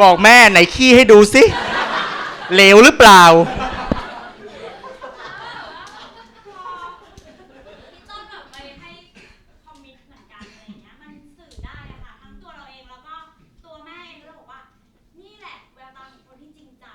บอกแม่ไหนขี้ให้ดูสิเหลวหรือเปล่า พี่ต้นแบบไปให้คอมมิตเหมือนกันอะไรอย่างเงี้ยมันสื่อได้อะค่ะทั้งตัวเราเองแล้วก็ตัวแม่เองก็เลยบอกว่า นี่แหละแววตาของคนที่จริงใจ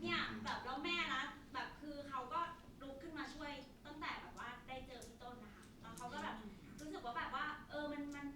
เนี่ยแบบแล้วแม่นะแบบคือเขาก็ลุกขึ้นมาช่วยตั้งแต่แบบว่าได้เจอพี่ต้นนะคะแล้วเขาก็แบบรู้สึกว่าแบบว่า เออมันมัน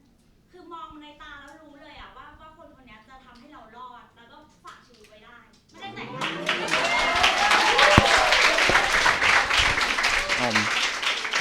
คือมองในตาแล้วรู้เลยอะว่าว่าคนคนเนี้ยจะทำให้เรารอดแล้วก็ฝากชีวิตไว้ได้ ไม่ได้แต่งงาน ผม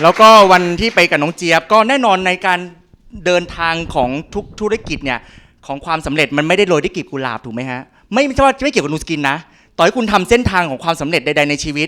แล้วก็วันที่ไปกับน้องเจี๊ยบก็แน่นอนในการเดินทางของทุกธุรกิจเนี่ยของความสำเร็จมันไม่ได้โรยด้วยกลีบกุหลาบถูกไหมฮะไม่ไม่ใช่ว่าไม่เกี่ยวกับนูสกินนะต่อให้คุณทำเส้นทางของความสำเร็จใด ๆ ในชีวิต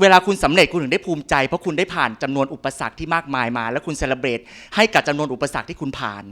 เวลาคุณสำเร็จคุณถึงได้ภูมิใจ เพราะคุณได้ผ่านจำนวนอุปสรรคที่มากมายมา แล้วคุณเซเลบรตให้กับจำนวนอุปสรรคที่คุณผ่าน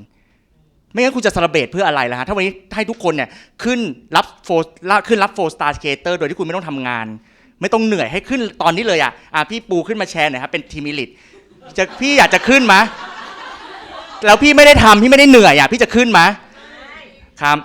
ไม่งั้นคุณจะเซเลบรตเพื่ออะไรล่ะฮะถ้าวันนี้ให้ทุกคนเนี่ยขึ้นรับโฟขึ้นรับโฟสตาร์สเกเตอร์โดยที่คุณไม่ต้องทำงาน ไม่ต้องเหนื่อยให้ขึ้นตอนนี้เลยอะอะพี่ปูขึ้นมาแชร์หน่อยครับเป็นทีมิลิตจะพี่อยากจะขึ้นไหมแล้วพี่ไม่ได้ทำพี่ไม่ได้เหนื่อยอะพี่จะขึ้นไหมครับ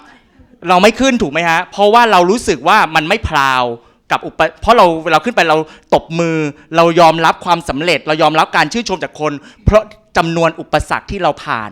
เราไม่ขึ้นถูกไหมฮะเพราะว่าเรารู้สึกว่ามันไม่พราวกับอุปเพราะเราเวลาขึ้นไปเราตบมือ เรายอมรับความสำเร็จ เรายอมรับการชื่นชมจากคน เพราะจำนวนอุปสรรคที่เราผ่าน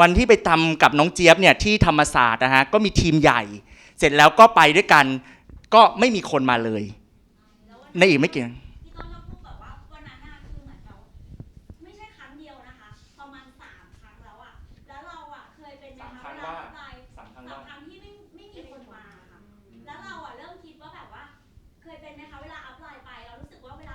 วันที่ไปทำกับน้องเจี๊ยบเนี่ยที่ธรรมศาสตร์นะฮะก็มีทีมใหญ่ เสร็จแล้วก็ไปด้วยกันก็ไม่มีคนมาเลย ในอีกไม่กี่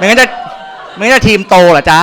ไม่งั้นจะไม่งั้นจะทีมโตเหรอจ๊ะ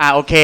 อ่าโอเค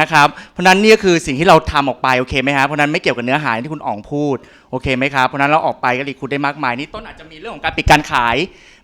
นะครับ เพราะนั้นนี่ก็คือสิ่งที่เราทำออกไปโอเคไหมฮะเพราะนั้นไม่เกี่ยวกับเนื้อหาที่คุณอ๋องพูดโอเคไหมครับเพราะฉะนั้นเราออกไปก็รีคูดได้มากมายนี่ต้นอาจจะมีเรื่องของการปิดการขาย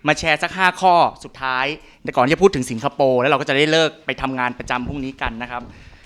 มาแชร์สัก 5 ข้อสุดท้าย แต่ก่อนที่จะพูดถึงสิงคโปร์แล้วเราก็จะได้เลิกไปทำงานประจำพรุ่งนี้กันนะครับ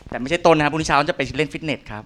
แต่ไม่ใช่ต้นนะครับพรุ่งนี้เช้าจะไปเล่นฟิตเนสครับ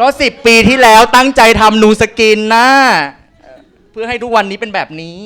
ก็10ปีที่แล้วตั้งใจทำนูสกินนะ เพื่อให้ทุกวันนี้เป็นแบบนี้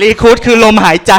รีคูดคือลมหายใจ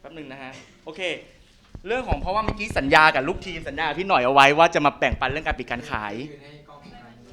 แป๊บหนึ่งนะฮะ โอเค เรื่องของเพราะว่าเมื่อกี้สัญญากับลูกทีมสัญญาพี่หน่อยเอาไว้ว่าจะมาแบ่งปันเรื่องการปิดการขาย ยืนให้กล้องทางนี้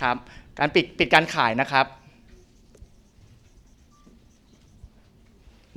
ครับการปิดปิดการขายนะครับ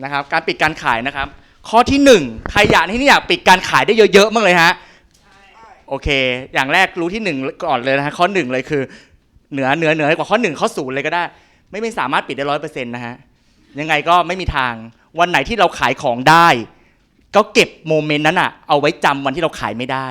นะครับ การปิดการขายนะครับ ข้อที่หนึ่งใครอยากที่นี่อยากปิดการขายได้เยอะๆบ้างเลยฮะโอเค อย่างแรกรู้ที่หนึ่งก่อนเลยนะฮะข้อหนึ่งเลยคือ เหนือเหนือเหนือกว่าข้อหนึ่งข้อศูนย์เลยก็ได้ ไม่ไม่สามารถปิดได้ร้อยเปอร์เซ็นต์นะฮะยังไงก็ไม่มีทางวันไหนที่เราขายของได้ ก็เก็บโมเมนต์นั้นอะเอาไว้จำวันที่เราขายไม่ได้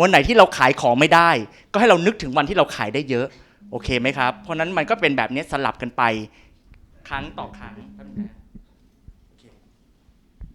วันไหนที่เราขายของไม่ได้ ก็ให้เรานึกถึงวันที่เราขายได้เยอะโอเคไหมครับ เพราะนั้นมันก็เป็นแบบนี้สลับกันไปครั้งต่อครั้งโอเค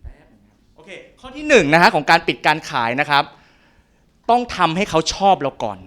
แป๊บนึงครับโอเคข้อที่หนึ่งนะฮะของการปิดการขายนะครับ ต้องทำให้เขาชอบเราก่อน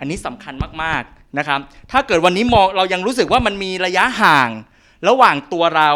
อันนี้สำคัญมากๆนะครับ ถ้าเกิดวันนี้มองเรายังรู้สึกว่ามันมีระยะห่าง ระหว่างตัวเรา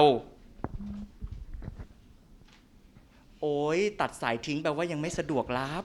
โอ้ยตัดสายทิ้งแปลว่ายังไม่สะดวกรับ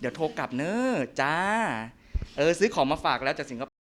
เดี๋ยวโทรกลับเนอะจ้า เออซื้อของมาฝากแล้วจากสิงคโปร์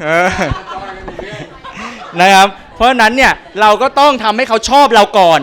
เออนะครับ เพราะฉะนั้นเนี่ยเราก็ต้องทำให้เขาชอบเราก่อน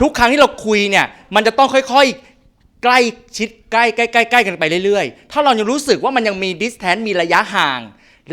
ทุกครั้งที่เราคุยเนี่ยมันจะต้องค่อยๆ ใกล้ชิดใกล้ใกล้ใกล้ใกล้กันไปเรื่อยๆ ถ้าเรายังรู้สึกว่ามันยังมี distance มีระยะห่าง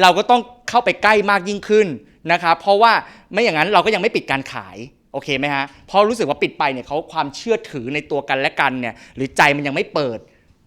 เราก็ต้องเข้าไปใกล้มากยิ่งขึ้นนะครับ เพราะว่าไม่อย่างนั้นเราก็ยังไม่ปิดการขาย โอเคไหมฮะเพราะรู้สึกว่าปิดไปเนี่ยเขาความเชื่อถือในตัวกันและกันเนี่ยหรือใจมันยังไม่เปิด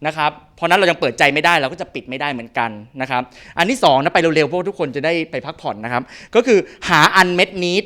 นะครับเพราะนั้นเรายังเปิดใจไม่ได้เราก็จะปิดไม่ได้เหมือนกันนะครับอันที่สองนะไปเร็วๆเพราะว่าทุกคนจะได้ไปพักผ่อนนะครับ ก็คือหา unmet need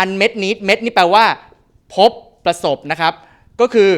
unmet need เม็ดนี่แปลว่า พบประสบนะครับ ก็คือ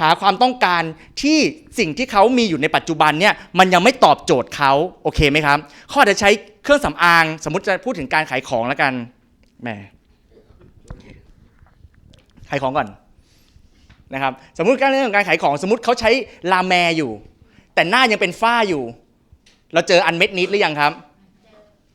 หาความต้องการที่สิ่งที่เขามีอยู่ในปัจจุบันเนี่ยมันยังไม่ตอบโจทย์เขาโอเคไหมครับขาอจจะใช้เครื่องสำอาง สมมติจะพูดถึงการขายของแล้วกันแหม ขายของก่อนนะครับสมมติการเรื่องของการขายของสมมติเขาใช้ลาแมอยู่ แต่หน้ายังเป็นฝ้าอยู่ เราเจออันเม็ดนิดหรือยังครับ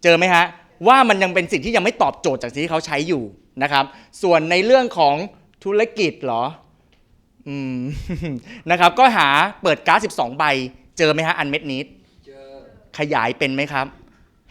เจอไหมฮะว่ามันยังเป็นสิ่งที่ยังไม่ตอบโจทย์จากสิ่งที่เขาใช้อยู่นะครับ ส่วนในเรื่องของธุรกิจเหรออืมนะครับก็หาเปิดการ์ด12 ใบ เจอไหมฮะอันเม็ดนิดขยายเป็นไหมครับ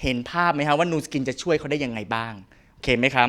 เห็นภาพไหมครับว่านูสกินจะช่วยเขาได้ยังไงบ้างโอเคไหมครับ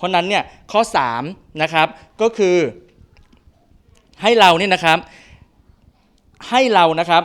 เพราะนั้นเนี่ยข้อ3นะครับก็คือให้เราเนี่ยนะครับให้เรานะครับ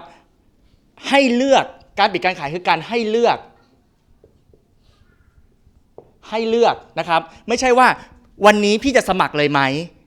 ให้เลือกการปิดการขายคือการให้เลือก ให้เลือกนะครับ ไม่ใช่ว่าวันนี้พี่จะสมัครเลยไหม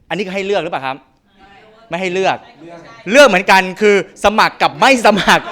อันนี้ก็ให้เลือกหรือเปล่าครับ ไม่ให้เลือกเรื่องเลือกเหมือนกันคือสมัครกับไม่สมัคร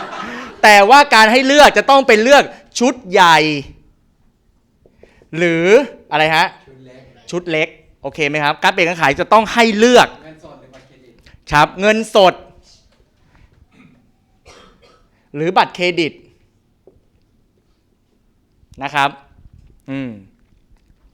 แต่ว่าการให้เลือกจะต้องเป็นเลือกชุดใหญ่ หรืออะไรฮะ ชุดเล็กชุดเล็ก โอเคไหมครับ การเปลี่ยนการขายจะต้องให้เลือกเงินสดหรือบัตรเครดิตครับเงินสด หรือบัตรเครดิตนะครับ อืม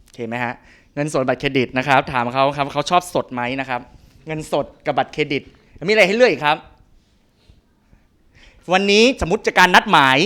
โอเคไหมฮะ เงินสดบัตรเครดิตนะครับ ถามเขาครับเขาชอบสดไหมนะครับ เงินสดกับบัตรเครดิต มีอะไรให้เลือกอีกครับ วันนี้สมมติจะการนัดหมาย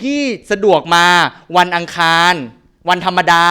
พี่สะดวกมาวันอังคาร วันธรรมดา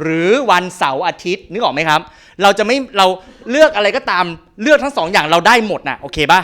หรือวันเสาร์อาทิตย์นึกออกไหมครับ เราจะไม่เราเลือกอะไรก็ตามเลือกทั้งสองอย่างเราได้หมดนะโอเคป่ะ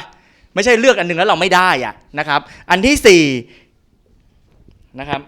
ไม่ใช่เลือกอันหนึ่งแล้วเราไม่ได้อะนะครับ อันที่สี่นะครับ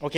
โอเค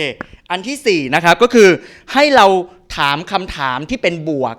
อันที่สี่นะครับก็คือให้เราถามคำถามที่เป็นบวก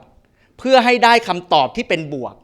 เพื่อให้ได้คำตอบที่เป็นบวก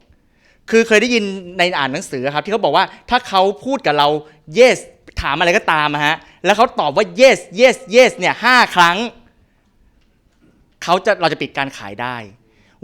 คือเคยได้ยินในอ่านหนังสือครับที่เขาบอกว่าถ้าเขาพูดกับเรา yes ามอะไรก็ตามฮะ แล้วเขาตอบว่า yes yes yes เนี่ยห้าครั้ง เขาจะเราจะปิดการขายได้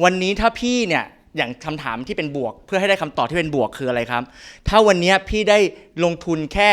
วันนี้ถ้าพี่เนี่ยอย่างคำถามที่เป็นบวก เพื่อให้ได้คำตอบที่เป็นบวกคืออะไรครับ ถ้าวันนี้พี่ได้ลงทุนแค่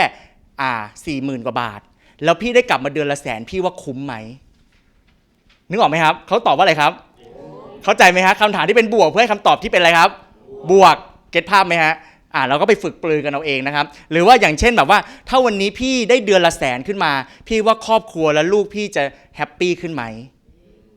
อ่าสี่หมื่นกว่าบาท แล้วพี่ได้กลับมาเดือนละแสนพี่ว่าคุ้มไหมนึกออกไหมครับ เขาตอบว่าอะไรครับ เข้าใจไหมฮะคำถามที่เป็นบวกเพื่อให้คำตอบที่เป็นอะไรครับ บวกเก็ตภาพไหมฮะ อ่าเราก็ไปฝึกปลือกันเอาเองนะครับ หรือว่าอย่างเช่นแบบว่า ถ้าวันนี้พี่ได้เดือนละแสนขึ้นมา พี่ว่าครอบครัวและลูกพี่จะแฮปปี้ขึ้นไหม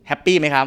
แฮปปี้ไหมครับ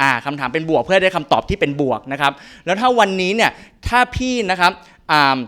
อ่าคำถามเป็นบวกเพื่อได้คำตอบที่เป็นบวกนะครับ แล้วถ้าวันนี้เนี่ยถ้าพี่นะครับอ่า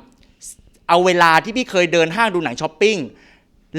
เอาเวลาที่พี่เคยเดินห้างดูหนังช้อปปิ้ง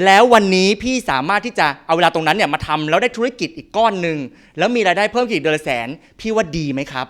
แล้ววันนี้พี่สามารถที่จะเอาเวลาตรงนั้นเนี่ยมาทำแล้วได้ธุรกิจอีกก้อนหนึ่งแล้วมีรายได้เพิ่มอีกเดือนละแสน พี่ว่าดีไหมครับ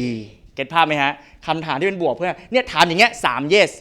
ดี เก็ตภาพไหมฮะคำถามที่เป็นบวกเพื่อเนี่ยถามอย่างเงี้ยสาม yes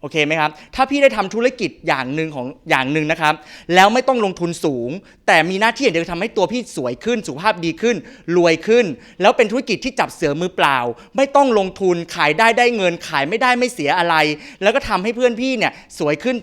โอเคไหมครับ ถ้าพี่ได้ทำธุรกิจอย่างหนึ่งของอย่างหนึ่งนะครับ แล้วไม่ต้องลงทุนสูง แต่มีหน้าที่อย่างเดียวทำให้ตัวพี่สวยขึ้น สุขภาพดีขึ้น รวยขึ้น แล้วเป็นธุรกิจที่จับเสือมือเปล่า ไม่ต้องลงทุนขายได้ได้เงิน ขายไม่ได้ไม่เสียอะไร แล้วก็ทำให้เพื่อนพี่เนี่ยสวยขึ้น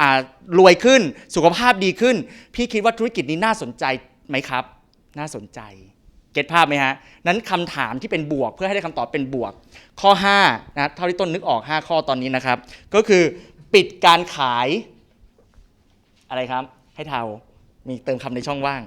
อ่ารวยขึ้น สุขภาพดีขึ้น พี่คิดว่าธุรกิจนี้น่าสนใจไหมครับ น่าสนใจ เก็ตภาพไหมฮะ นั้นคำถามที่เป็นบวกเพื่อให้ได้คำตอบเป็นบวก ข้อ5นะเท่าที่ต้นนึกออก 5 ข้อตอนนี้นะครับ ก็คือปิดการขาย อะไรครับ ให้เทามีเติมคำในช่องว่าง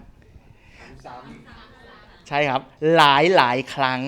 ใช่ครับ หลายหลายครั้ง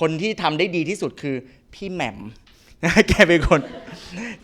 คนที่ทำได้ดีที่สุดคือพี่แหม่มแกเป็นคน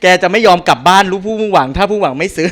แกจะไม่ยอมกลับบ้านรู้ผู้มุ่งหวัง ถ้าผู้หวังไม่ซื้อ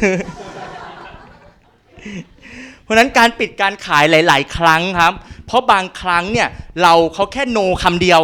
เพราะนั้นการปิดการขายหลาย ๆ ครั้งครับ เพราะบางครั้งเนี่ยเราเขาแค่โนคำเดียว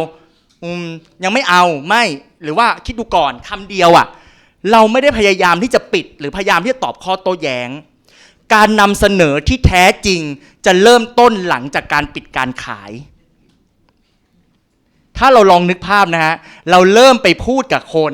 ยังไม่เอาไม่หรือว่าคิดดูก่อนคำเดียวอะ่ะเราไม่ได้พยายามที่จะปิด หรือพยายามที่จะตอบข้อโต้แย้ง การนำเสนอที่แท้จริงจะเริ่มต้นหลังจากการปิดการขาย ถ้าเราลองนึกภาพนะฮะเราเริ่มไปพูดกับคน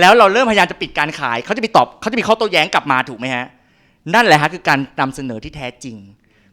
แล้วเราเริ่มพยายามจะปิดการขายเขาจะมีตอบเขาจะมีข้อโต้แย้งกลับมาถูกไหมฮะ นั่นแหละฮะคือการนำเสนอที่แท้จริง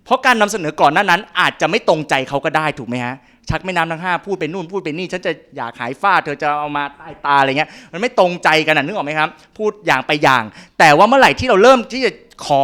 เพราะการนำเสนอก่อนหน้านั้น อาจจะไม่ตรงใจเขาก็ได้ถูกไหมฮะชักแม่น้ำทั้งห้าพูดไปนู่นพูดไปนี่ฉันจะอยากหายฝ้า เธอจะเอามาใต้ตาอะไรเงี้ยมันไม่ตรงใจกันนะนึกออกไหมครับ พูดอย่างไปอย่าง แต่ว่าเมื่อไหร่ที่เราเริ่มที่จะขอ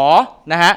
นะฮะ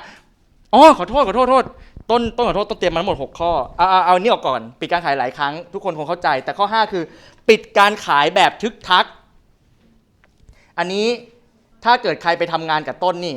อ๋อขอโทษขอโทษโทษต้นต้นขอโทษต้นเตรียมมาหมด 6 ข้อเอาเอาเอานนี้ออกก่อน ปิดการขายหลายครั้ง ทุกคนคงเข้าใจ แต่ข้อ 5 คือ ปิดการขายแบบทึกทัก อันนี้ถ้าเกิดใครไปทำงานกับต้นนี่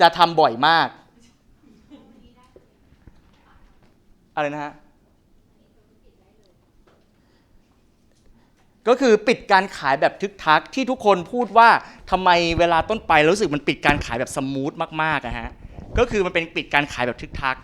จะทำบ่อยมาก อะไรนะฮะ ก็คือปิดการขายแบบทึกทักที่ทุกคนพูดว่าทำไมเวลาต้นไปรู้สึกมันปิดการขายแบบสมูทมากๆอะฮะ ก็คือมันเป็นปิดการขายแบบทึกทัก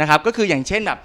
นะครับ ก็คืออย่างเช่นแบบ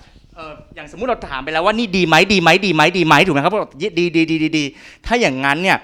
อย่างสมมุติเราถามไปแล้วว่านี่ดีไหมดีไหมดีไหมดีไหมถูกไหมครับบอกดีดีดีดีดีถ้าอย่างนั้นเนี่ย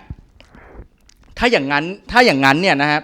ถ้าอย่างนั้นถ้าอย่างนั้นเนี่ยนะฮะ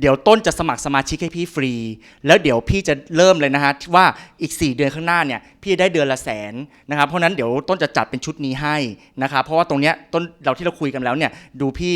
เดี๋ยวต้นจะสมัครสมาชิกให้พี่ฟรี แล้วเดี๋ยวพี่จะเริ่มเลยนะฮะว่าอีก 4 เดือนข้างหน้าเนี่ยพี่ได้เดือนละแสนนะครับเพราะนั้นเดี๋ยวต้นจะจัดเป็นชุดนี้ให้นะครับเพราะว่าตรงเนี้ยต้นเราที่เราคุยกันแล้วเนี่ยดูพี่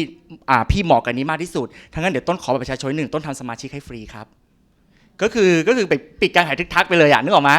อ่าพี่เหมาะกับนี้มากที่สุดทั้งนั้นเดี๋ยวต้นขอบัตรประชาชนหนึ่งต้นทำสมาชิกให้ฟรีครับก็คือก็คือไปปิดการขายทึกทักไปเลยอะนึกออกไหม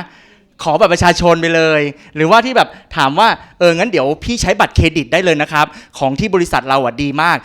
ขอบัตรประชาชนไปเลย หรือว่าที่แบบถามว่าเอองั้นเดี๋ยวพี่ใช้บัตรเครดิตได้เลยนะครับ ของที่บริษัทเราอะดีมาก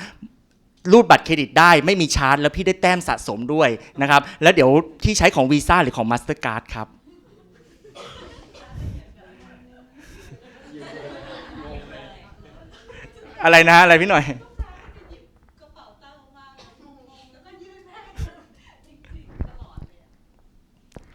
รูดบัตรเครดิตได้ไม่มีชาร์จ แล้วพี่ได้แต้มสะสมด้วยนะครับ แล้วเดี๋ยวพี่ใช้ของวีซ่าหรือของ Mastercard ครับอะไรนะอะไรพี่หน่อย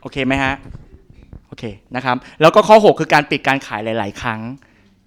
โอเคไหมฮะ โอเคนะครับ แล้วก็ข้อ 6 คือการปิดการขายหลาย ๆ ครั้ง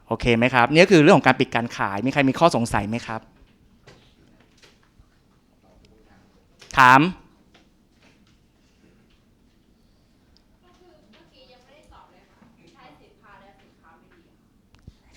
โอเคไหมครับ นี่ก็คือเรื่องของการปิดการขาย มีใครมีข้อสงสัยไหมครับ ถาม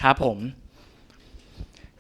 ครับผม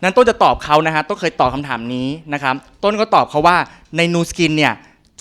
นั้นต้นจะตอบเขานะฮะ ต้นเคยตอบคำถามนี้นะครับ ต้นก็ตอบเขาว่าในนูสกินเนี่ย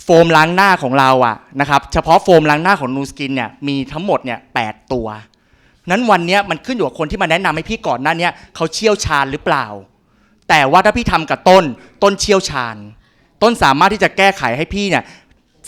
โฟมล้างหน้าของเราอะนะครับเฉพาะโฟมล้างหน้าของนูสกินเนี่ยมีทั้งหมดเนี่ยแตัว นั้นวันเนี้ยมันขึ้นอยู่กับคนที่มาแนะนำให้พี่ก่อนหน้าเนี้ยเขาเชี่ยวชาญหรือเปล่า แต่ว่าถ้าพี่ทำกับต้นต้นเชี่ยวชาญ ต้นสามารถที่จะแก้ไขให้พี่เนี่ย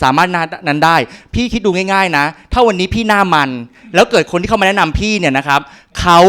สามารถนั้นได้ พี่คิดดูง่าย ๆ นะ ถ้าวันนี้พี่หน้ามัน แล้วเกิดคนที่เข้ามาแนะนำพี่เนี่ยนะครับเขา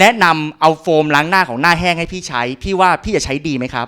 แนะนำเอาโฟมล้างหน้าของหน้าแห้งให้พี่ใช้ พี่ว่าพี่จะใช้ดีไหมครับ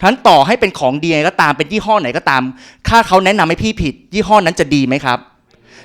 ทั้นต่อให้เป็นของดียังไงก็ตามเป็นยี่ห้อไหนก็ตาม ถ้าเขาแนะนำให้พี่ผิด ยี่ห้อนั้นจะดีไหมครับ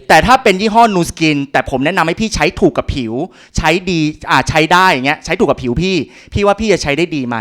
แต่ถ้าเป็นยี่ห้อนูสกิน แต่ผมแนะนำให้พี่ใช้ถูกกับผิว ใช้ดีอ่าใช้ได้อย่างเงี้ยใช้ถูกกับผิวพี่ พี่ว่าพี่จะใช้ได้ดีไหม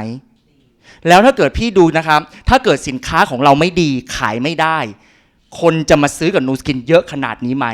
แล้วถ้าเกิดพี่ดูนะครับ ถ้าเกิดสินค้าของเราไม่ดีขายไม่ได้ คนจะมาซื้อกับนูสกินเยอะขนาดนี้ไหม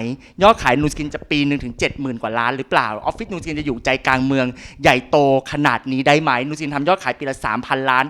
ยอดขายนูสกินจะปีหนึ่งถึง70,000กว่าล้านหรือเปล่า ออฟฟิศนูสกินจะอยู่ใจกลางเมือง ใหญ่โตขนาดนี้ได้ไหมนูสกินทำยอดขายปีละ3,000ล้าน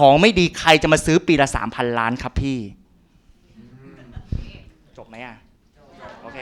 ของไม่ดีใครจะมาซื้อปีละ3,000ล้านครับพี่ จบไหมอะ โอเค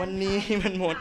วันนี้มันหมด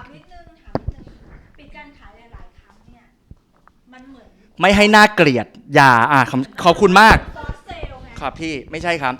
ไม่ให้น่าเกลียด อย่าอะขอบขอบคุณมากซอสเซลล์ไงครับพี่ไม่ใช่ครับ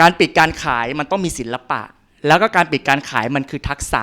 การปิดการขายมันต้องมีศิลปะ แล้วก็การปิดการขายมันคือทักษะ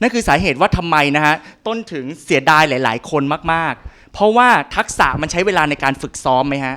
นั่นคือสาเหตุว่าทำไมนะฮะต้นถึงเสียดายหลาย ๆ คนมากๆ เพราะว่าทักษะมันใช้เวลาในการฝึกซ้อมไหมฮะ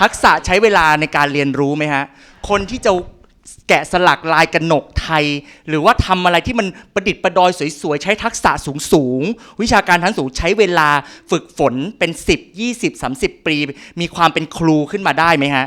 ทักษะใช้เวลาในการเรียนรู้ไหมฮะคนที่จะ แกะสลักลายกระหนกไทย หรือว่าทำอะไรที่มันประดิษฐ์ประดอยสวยๆ ใช้ทักษะสูงๆ วิชาการทั้นสูงใช้เวลาฝึกฝนเป็น 10 20 30 ปี มีความเป็นครูขึ้นมาได้ไหมฮะ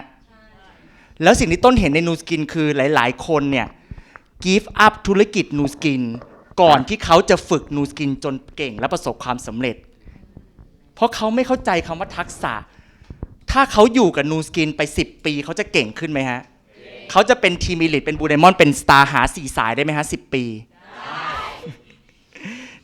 แล้วสิ่งที่ต้นเห็นในนูสกินคือหลายๆ คนเนี่ย give up ธุรกิจนูสกิน ก่อนที่เขาจะฝึกนูสกินจนเก่งและประสบความสำเร็จ เพราะเขาไม่เข้าใจคำว่าทักษะ ถ้าเขาอยู่กับนูสกินไป 10 ปีเขาจะเก่งขึ้นไหมฮะ เขาจะเป็นทีมอีลิตเป็นบูเดมอนเป็นสตาร์หาสี่สายได้ไหมฮะสิปี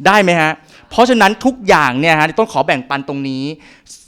ได้ไหมฮะ เพราะฉะนั้นทุกอย่างเนี่ยฮะต้องขอแบ่งปันตรงนี้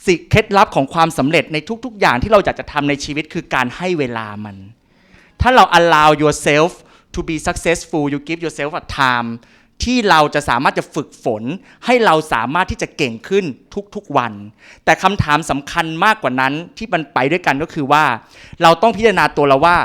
สิเคล็ดลับของความสำเร็จในทุก ๆ อย่างที่เราอยากจะทำในชีวิตคือการให้เวลามัน ถ้าเรา allow yourself to be successful you give yourself a time ที่เราจะสามารถจะฝึกฝน ให้เราสามารถที่จะเก่งขึ้นทุกๆวัน แต่คำถามสำคัญมากกว่านั้นที่มันไปด้วยกันก็คือว่า เราต้องพิจารณาตัวเราว่า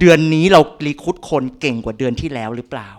เดือนนี้เรารีคุดคนเก่งกว่าเดือนที่แล้วหรือเปล่า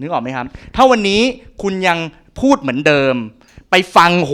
นึกออกไหมครับ ถ้าวันนี้คุณยังพูดเหมือนเดิม ไปฟังโห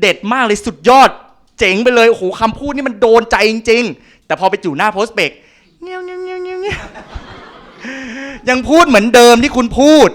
เด็ดมากเลยสุดยอด เจ๋งไปเลยโอ้โหคำพูดนี่มันโดนใจจริง ๆ แต่พอไปจู่หน้าโพสเบกเงี้ยวเงี้ยวเงี้ยวเงี้ยวเงี้ยว ยังพูดเหมือนเดิมที่คุณพูด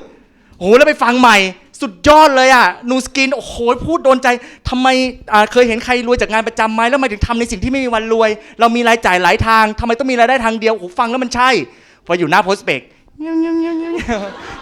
โอ้โหแล้วไปฟังใหม่ สุดยอดเลยอะนูสกินโอ้โหพูดโดนใจทำไมอ่าเคยเห็นใครรวยจากงานประจำไหมแล้วทำไมถึงทำในสิ่งที่ไม่มีวันรวย เรามีรายจ่ายหลายทางทำไมต้องมีรายได้ทางเดียวโอ้โหฟังแล้วมันใช่ พออยู่หน้าโพสเบก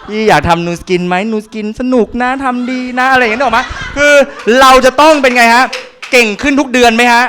พี่อยากทำนูสกินไหมนูสกินสนุกนะทำดีนะอะไรอย่างเงี้ยนึกออกไหมคือเราจะต้องเป็นไงฮะเก่งขึ้นทุกเดือนไหมฮะ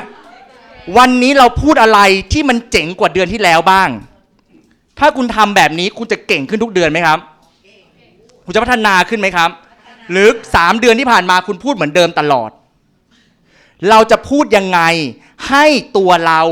วันนี้เราพูดอะไรที่มันเจ๋งกว่าเดือนที่แล้วบ้าง ถ้าคุณทำแบบนี้คุณจะเก่งขึ้นทุกเดือนไหมครับ คุณจะพัฒนาขึ้นไหมครับ หรือสามเดือนที่ผ่านมาคุณพูดเหมือนเดิมตลอด เราจะพูดยังไงให้ตัวเรา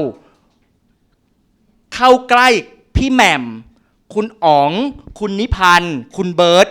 เข้าใกล้พี่แหม่ม คุณอ๋อง คุณนิพันธ์ คุณเบิร์ต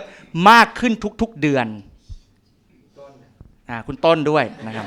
มากขึ้นทุกๆเดือนอ่าคุณต้นด้วยนะครับ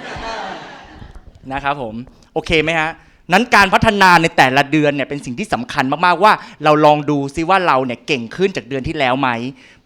นะครับผม โอเคไหมฮะ นั้นการพัฒนาในแต่ละเดือนเนี่ยเป็นสิ่งที่สำคัญมากๆว่า เราลองดูซิว่าเราเนี่ยเก่งขึ้นจากเดือนที่แล้วไหม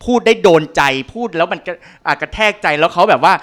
พูดได้โดนใจพูดแล้วมันกระอะกระแทกใจแล้วเขาแบบว่า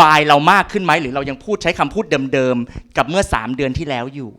บายเรามากขึ้นไหมหรือเรายังพูดใช้คำพูดเดิมๆกับเมื่อ 3 เดือนที่แล้วอยู่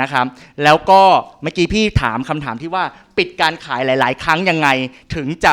นะครับ แล้วก็เมื่อกี้พี่ถามคำถามที่ว่าปิดการขายหลาย ๆ ครั้งยังไง ถึงจะ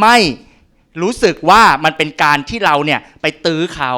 ไม่รู้สึกว่ามันเป็นการที่เราเนี่ยไปตื้อเขา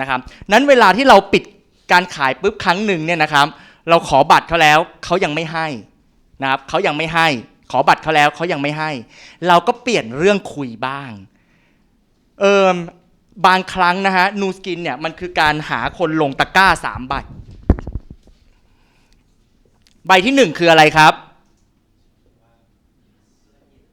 นะครับนั้นเวลาที่เราปิด การขายปุ๊บครั้งหนึ่งเนี่ยนะครับ เราขอบัตรเขาแล้วเขายังไม่ให้นะครับเขายังไม่ให้ ขอบัตรเขาแล้วเขายังไม่ให้ เราก็เปลี่ยนเรื่องคุยบ้างเอิมบางครั้งนะฮะนูสกินเนี่ยมันคือการหาคนลงตะกร้าสามใบใบที่หนึ่งคืออะไรครับ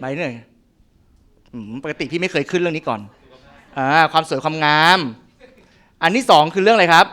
ใบหนึ่งปกติพี่ไม่เคยขึ้นเรื่องนี้ก่อนอ่าความสวยความงาม อันที่สองคือเรื่องอะไรครับ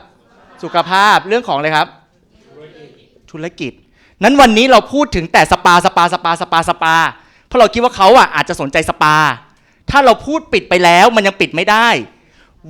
สุขภาพเรื่องของอะไรครับ ธุรกิจ นั้นวันนี้เราพูดถึงแต่สปาสปาสปาสปาสปา เพราะเราคิดว่าเขาอะอาจจะสนใจสปา ถ้าเราพูดปิดไปแล้วมันยังปิดไม่ได้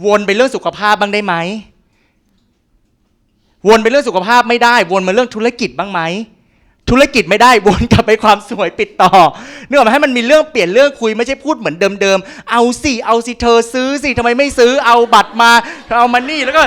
วนไปเรื่องสุขภาพบ้างได้ไหม วนไปเรื่องสุขภาพไม่ได้ วนมาเรื่องธุรกิจบ้างไหมธุรกิจไม่ได้วนกลับไปความสวยปิดต่อเนื่องมาให้มันมีเรื่องเปลี่ยนเรื่องคุยไม่ใช่พูดเหมือนเดิมๆ เอาสิ เอาสิเธอซื้อสิทำไมไม่ซื้อเอาบัตรมาเอามันนี่แล้วก็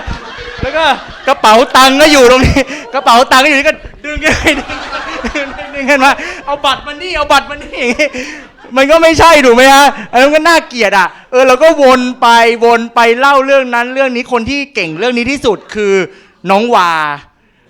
แล้วก็กระเป๋าตังค์ก็อยู่ตรงนี้ กระเป๋าตังค์ก็อยู่นี่ก็ดึงไงดึงดึงดึงกันมาเอาบัตรมานี่เอาบัตรมานี่อย่างงี้มันก็ไม่ใช่ถูกไหมฮะอันนั้นก็น่าเกลียดอะเออเราก็วนไปวนไปเล่าเรื่องนั้นเรื่องนี้คนที่เก่งเรื่องนี้ที่สุดคือน้องวา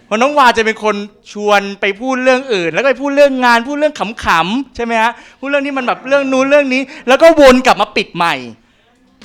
เพราะน้องวาจะเป็นคนชวนไปพูดเรื่องอื่น แล้วก็ไปพูดเรื่องงานพูดเรื่องขำๆใช่ไหมฮะพูดเรื่องที่มันแบบเรื่องนู้นเรื่องนี้ แล้วก็วนกลับมาปิดใหม่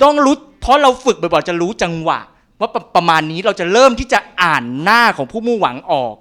ต้องรู้เพราะเราฝึกบ่อยๆจะรู้จังหวะ ว่าประประมาณนี้เราจะเริ่มที่จะอ่านหน้าของผู้มุ่งหวังออก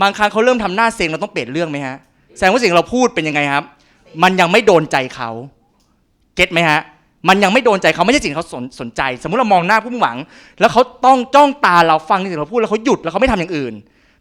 บางครั้งเขาเริ่มทำหน้าเซ็งเราต้องเปลี่ยนเรื่องไหมฮะแสดงว่าสิ่งเราพูดเป็นยังไงครับ มันยังไม่โดนใจเขาเก็ตไหมฮะมันยังไม่โดนใจเขาไม่ใช่สิ่งที่เขาสนสนใจ สมมุติเรามองหน้าผู้มุ่งหวัง แล้วเขาต้องจ้องตาเราฟังในสิ่งเราพูดแล้วเขาหยุดแล้วเขาไม่ทำอย่างอื่น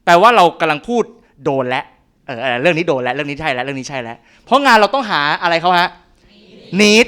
แปลว่าเรากำลังพูดโดนแล้วเออเออเรื่องนี้โดนแล้วเรื่องนี้ใช่แล้วเรื่องนี้ใช่แล้วเพราะงานเราต้องหาอะไรเขาฮะนิด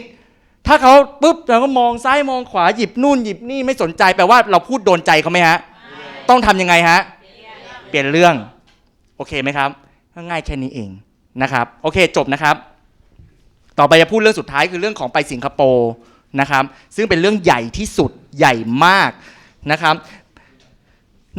ถ้าเขาปุ๊บเราก็มองซ้ายมองขวาหยิบนู่นหยิบนี่ไม่สนใจแปลว่าเราพูดโดนใจเขาไหมฮะ ต้องทำยังไงฮะ เปลี่ยนเรื่อง โอเคไหมครับ ง่ายแค่นี้เองนะครับ โอเคจบนะครับ ต่อไปจะพูดเรื่องสุดท้ายคือเรื่องของไปสิงคโปร์นะครับ ซึ่งเป็นเรื่องใหญ่ที่สุดใหญ่มากนะครับ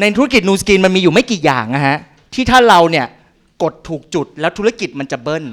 ในธุรกิจนูสกินมันมีอยู่ไม่กี่อย่างนะฮะที่ถ้าเราเนี่ยกดถูกจุดแล้วธุรกิจมันจะเบิ้ล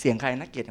เสียงใครนักเกียรติ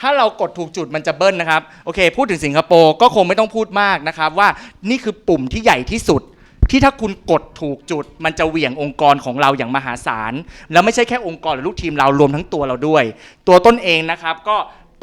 ถ้าเรากดถูกจุดมันจะเบิ้ลนะครับ โอเค พูดถึงสิงคโปร์ก็คงไม่ต้องพูดมากนะครับ ว่านี่คือปุ่มที่ใหญ่ที่สุด ที่ถ้าคุณกดถูกจุด มันจะเหวี่ยงองค์กรของเราอย่างมหาศาล แล้วไม่ใช่แค่องค์กรหรือลูกทีมเรารวมทั้งตัวเราด้วย ตัวต้นเองนะครับ ก็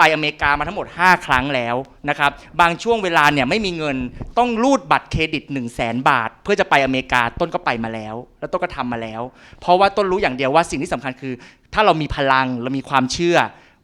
ไปอเมริกามาทั้งหมด 5 ครั้งแล้วนะครับบางช่วงเวลาเนี่ยไม่มีเงินต้องรูดบัตรเครดิต 1 0 0 0 0แสนบาท เพื่อจะไปอเมริกาต้นก็ไปมาแล้ว แล้วต้นก็ทำมาแล้ว เพราะว่าต้นรู้อย่างเดียวว่าสิ่งที่สำคัญคือ ถ้าเรามีพลังเรามีความเชื่อ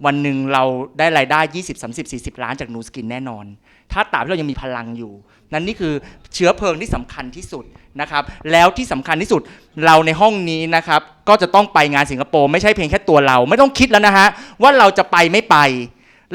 วันหนึ่งเราได้รายได้ 20 30 40 ล้านจากนูสกินแน่นอน ถ้าตราบที่เรายังมีพลังอยู่ นั่นนี่คือเชื้อเพลิงที่สำคัญที่สุดนะครับแล้วที่สำคัญที่สุดเราในห้องนี้นะครับก็จะต้องไปงานสิงคโปร์ไม่ใช่เพียงแค่ตัวเรา ไม่ต้องคิดแล้วนะฮะว่าเราจะไปไม่ไป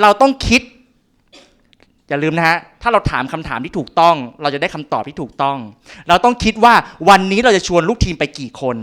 เราต้องคิด อย่าลืมนะฮะ ถ้าเราถามคำถามที่ถูกต้อง เราจะได้คำตอบที่ถูกต้อง เราต้องคิดว่าวันนี้เราจะชวนลูกทีมไปกี่คน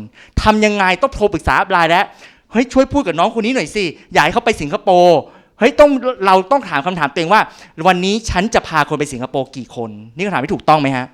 ทำยังไงต้องโทรปรึกษาอัพไลน์แล้วเฮ้ยช่วยพูดกับน้องคนนี้หน่อยสิอยากให้เขาไปสิงคโปร์เฮ้ยต้องเราต้องถามคำถามตัวเองว่า วันนี้ฉันจะพาคนไปสิงคโปร์กี่คน นี่คำถามที่ถูกต้องไหมฮะ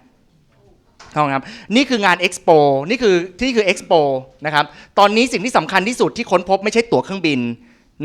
ต้องครับนี่คืองาน Expo นี่คือนี่คือ Expo นะครับตอนนี้สิ่งที่สำคัญที่สุดที่ค้นพบไม่ใช่ตั๋วเครื่องบิน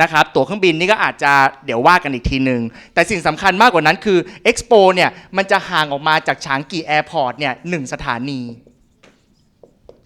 นะครับตั๋วเครื่องบินนี่ก็อาจจะเดี๋ยวว่ากันอีกทีหนึ่งแต่สิ่งสำคัญมากกว่านั้นคือ Expo เนี่ยมันจะห่างออกมาจากฉางกีแอร์พอร์ตเนี่ยหนึ่งสถานี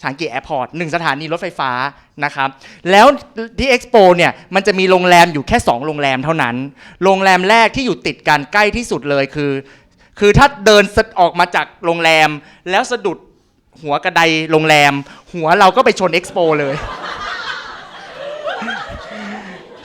ฉางกีแอร์พอร์ตหนึ่งสถานีรถไฟฟ้านะครับแล้วที่ Expo เนี่ยมันจะมีโรงแรมอยู่แค่ 2 โรงแรมเท่านั้น โรงแรมแรกที่อยู่ติดกันใกล้ที่สุดเลยคือ คือถ้าเดินสะออกมาจากโรงแรมแล้วสะดุดหัวกระไดโรงแรม หัวเราก็ไปชน Expo เลย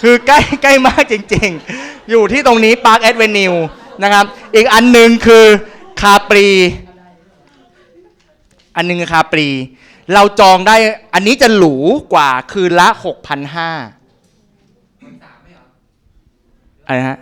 คือใกล้ใกล้มากจริงๆ อยู่ที่ตรงนี้ Park Avenue นะครับ อีกอันหนึ่งคือคาปรี อันหนึงคือคาปรี เราจองได้อันนี้จะหรูกว่าคืนละ 6,500อะไรฮะ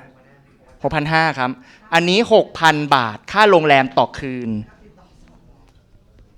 6,500 ครับ อันนี้ 6,000 บาทค่าโรงแรมต่อคืน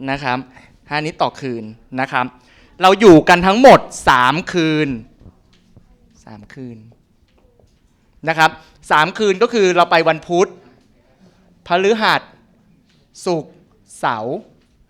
นะครับอันนี้ต่อคืนนะครับ เราอยู่กันทั้งหมด 3 คืน 3คืนนะครับ3คืนก็คือเราไปวันพุธพฤหัสศุกร์เสาร์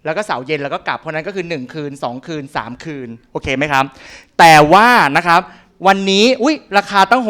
แล้วก็เสาร์เย็นแล้วก็กลับเพราะนั้นก็คือ 1 คืน 2 คืน 3 คืน โอเคไหมครับ แต่ว่านะครับวันนี้อุ้ยราคาตั้ง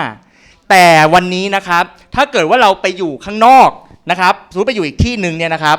6,500 แต่วันนี้นะครับ ถ้าเกิดว่าเราไปอยู่ข้างนอกนะครับสมมติไปอยู่อีกที่หนึ่งเนี่ยนะครับ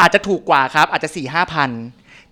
อาจจะถูกกว่าครับอาจจะ4ี่ห้าพัน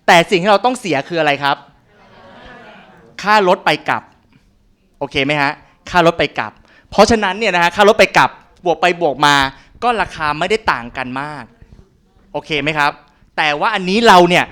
แต่สิ่งที่เราต้องเสียคืออะไรครับ ค่ารถไปกลับ โอเคไหมฮะ ค่ารถไปกลับ เพราะฉะนั้นเนี่ยนะฮะ ค่ารถไปกลับ บวกไปบวกมา ก็ราคาไม่ได้ต่างกันมาก โอเคไหมครับ แต่ว่าอันนี้เราเนี่ย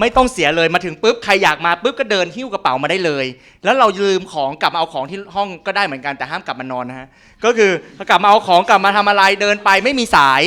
ไม่ต้องเสียเลยมาถึงปุ๊บใครอยากมาปุ๊บก็เดินหิ้วกระเป๋ามาได้เลย แล้วเราลืมของกลับมาเอาของที่ห้องก็ได้เหมือนกันแต่ห้ามกลับมานอนนะฮะก็คือกลับมาเอาของกลับมาทำอะไรเดินไปไม่มีสาย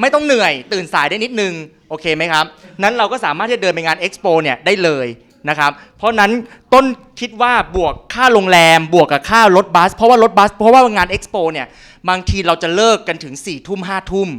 ไม่ต้องเหนื่อย ตื่นสายได้นิดนึงโอเคไหมครับนั้นเราก็สามารถที่จะเดินไปงานเอ็กซ์โปเนี่ยได้เลย นะครับ เพราะนั้นต้นคิดว่าบวกค่าโรงแรมบวกกับค่ารถบัส เพราะว่ารถบัส เพราะว่างานเอ็กซ์โปเนี่ยบางทีเราจะเลิกกันถึง4ี่ทุ่มห้าทุ่ม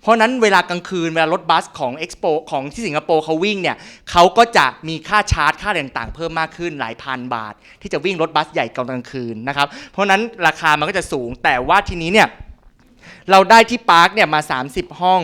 เพราะนั้นเวลากลางคืนเวลารถบัสของเอ็กซ์โปของที่สิงคโปร์เขาวิ่งเนี่ยเขาก็จะมีค่าชาร์จค่าอะไรต่างๆ เพิ่มมากขึ้นหลายพันบาท ที่จะวิ่งรถบัสใหญ่กลางคืนนะครับเพราะนั้นราคามันก็จะสูงแต่ว่าทีนี้เนี่ยเราได้ที่ปาร์คเนี่ยมา 30 ห้อง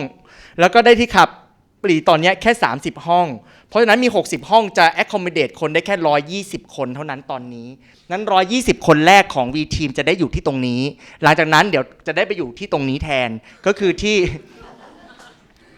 แล้วก็ได้ที่ขับ ปรีตอนนี้แค่ 30 ห้อง เพราะฉะนั้นมี 60 ห้องจะ accommodate คนได้แค่ 120 คนเท่านั้นตอนนี้ นั้น 120 คนแรกของ V Team จะได้อยู่ที่ตรงนี้ หลังจากนั้นเดี๋ยวจะได้ไปอยู่ที่ตรงนี้แทน ก็คือที่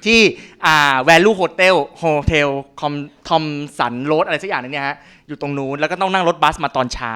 ที่อ่า value hotel hotel com tom sun road อะไรสักอย่างหนึงเนี่ยฮะ อยู่ตรงนู้น แล้วก็ต้องนั่งรถบัสมาตอนเช้า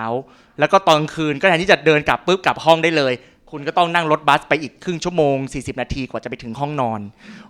แล้วก็ตอนคืนก็แทนที่จะเดินกลับปุ๊บกลับห้องได้เลย คุณก็ต้องนั่งรถบัสไปอีกครึ่งชั่วโมง 40 นาทีกว่าจะไปถึงห้องนอน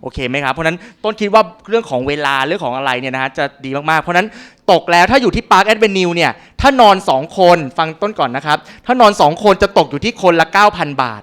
โอเคไหมครับเพราะนั้นต้นคิดว่าเรื่องของเวลาเรื่องของอะไรเนี่ยนะฮะจะดีมากๆ เพราะนั้นตกแล้วถ้าอยู่ที่ Park Avenue เนี่ยถ้านอน 2 คนฟังต้นก่อนนะครับ ถ้านอน 2 คนจะตกอยู่ที่คนละ 9,000 บาท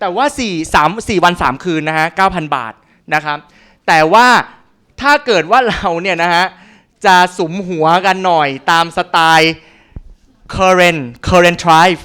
แต่ว่า 4 3 4 วัน 3 คืนนะฮะ 9,000 บาทนะครับแต่ว่าถ้าเกิดว่าเราเนี่ยนะฮะจะสมหัวกันหน่อยตามสไตล์ current current tribe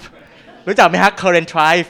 รู้จักไหมฮะ current tribe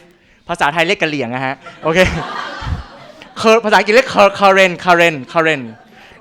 ภาษาไทยเรียกกะเหลี่ยงนะฮะ โอเคภาษาอังกฤษเรียก cur- current current current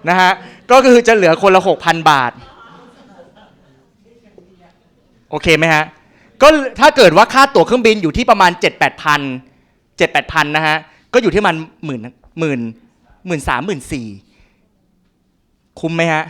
นะฮะ ก็คือจะเหลือคนละ 6,000 บาท โอเคไหมฮะ ก็ถ้าเกิดว่าค่าตั๋วเครื่องบินอยู่ที่ประมาณ 7 8 0 0 0 7 8 0 0 0 นะฮะ ก็อยู่ที่มันหมื่นหมื่นหมื่นสามหมื่นสี่คุ้มไหมฮะ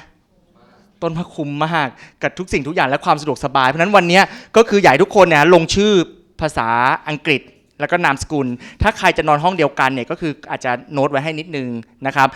ต้นพระคุมมากกับทุกสิ่งทุกอย่างและความสะดวกสบาย เพราะฉะนั้นวันนี้ก็คืออยากให้ทุกคนเนี่ยลงชื่อภาษาอังกฤษแล้วก็นามสกุล ถ้าใครจะนอนห้องเดียวกันเนี่ยก็คืออาจจะโน้ตไว้ให้นิดนึงนะครับ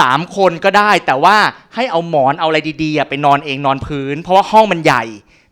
สามคนก็ได้แต่ว่าให้เอาหมอนเอาอะไรดีๆไปนอนเองนอนพื้น เพราะว่าห้องมันใหญ่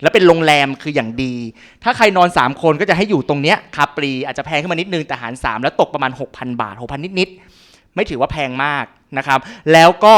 แล้วเป็นโรงแรมคืออย่างดี ถ้าใครนอน 3 คนก็จะให้อยู่ตรงเนี้ยคาปรีอาจจะแพงขึ้นมานิดนึงแต่หาร 3 แล้วตกประมาณ 6,000 บาท 6,000 นิดๆไม่ถือว่าแพงมากนะครับ แล้วก็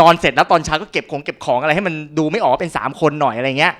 นอนเสร็จแล้วตอนเช้าก็เก็บของเก็บของอะไรให้มันดูไม่ออกเป็น 3 คนหน่อยอะไรเงี้ย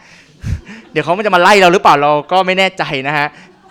เดี๋ยวเขามันจะมาไล่เราหรือเปล่าเราก็ไม่แน่ใจนะฮะ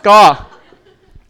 ก็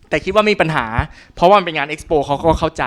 แต่คิดว่าไม่มีปัญหา เพราะว่ามันเป็นงานเอ็กซ์โปเขาก็เข้าใจ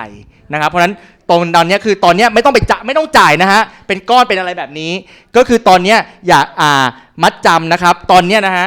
นะครับ เพราะฉะนั้นตรงตอนนี้คือตอนนี้ไม่ต้องไปจะไม่ต้องจ่ายนะฮะ เป็นก้อนเป็นอะไรแบบนี้ ก็คือตอนนี้อยากอ่ามัดจำนะครับ ตอนนี้นะฮะ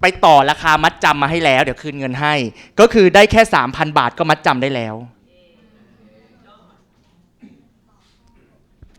ไปต่อราคามัดจำมาให้แล้ว เดี๋ยวคืนเงินให้ ก็คือได้แค่ 3,000 บาทก็มัดจำได้แล้ว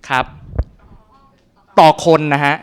ครับ ต่อคนนะฮะ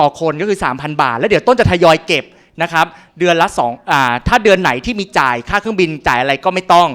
ต่อคนก็คือ 3,000 บาท แล้วเดี๋ยวต้นจะทยอยเก็บนะครับ เดือนละสองอ่าถ้าเดือนไหนที่มีจ่ายค่าเครื่องบินจ่ายอะไรก็ไม่ต้อง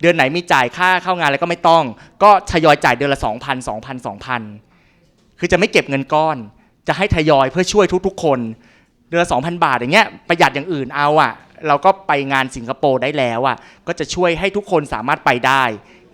เดือนไหนมีจ่ายค่าเข้างานอะไรก็ไม่ต้อง ก็ทยอยจ่ายเดือนละ 2,000 2,000 2,000 คือจะไม่เก็บเงินก้อน จะให้ทยอยเพื่อช่วยทุกๆ คน เดือนละ2,000 บาทอย่างเงี้ยประหยัดอย่างอื่นเอาอะเราก็ไปงานสิงคโปร์ได้แล้วอะก็จะช่วยให้ทุกคนสามารถไปได้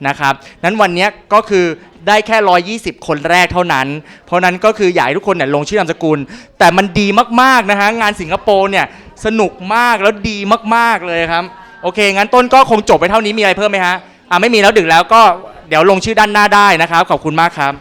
นะครับนั้นวันเนี้ยก็คือ ได้แค่ 120 คนแรกเท่านั้น เพราะนั้นก็คืออยากให้ทุกคนเนี่ยลงชื่อนามสกุล แต่มันดีมากๆนะฮะงานสิงคโปร์เนี่ยสนุกมากแล้วดีมากๆเลยครับโอเค งั้นต้นก็คงจบไปเท่านี้มีอะไรเพิ่มไหมฮะอ่าไม่มีแล้วดึกแล้วก็เดี๋ยวลงชื่อด้านหน้าได้นะครับ ขอบคุณมากครับ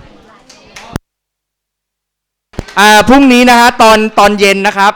อ่าพรุ่งนี้นะฮะตอนตอนเย็นนะครับ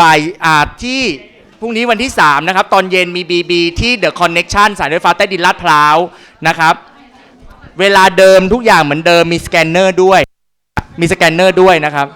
บ่ายอ่าที่พรุ่งนี้วันที่ 3 นะครับ ตอนเย็นมี BB ที่ The Connection สายรถไฟฟ้าใต้ดินลาดพร้าวนะครับ เวลาเดิมทุกอย่างเหมือนเดิมมีสแกนเนอร์ด้วย มีสแกนเนอร์ด้วยนะครับ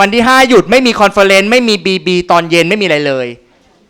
วันที่ 5 หยุดไม่มีคอนเฟอเรนซ์ไม่มี BB ตอนเย็นไม่มีอะไรเลย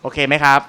โอเคไหมครับ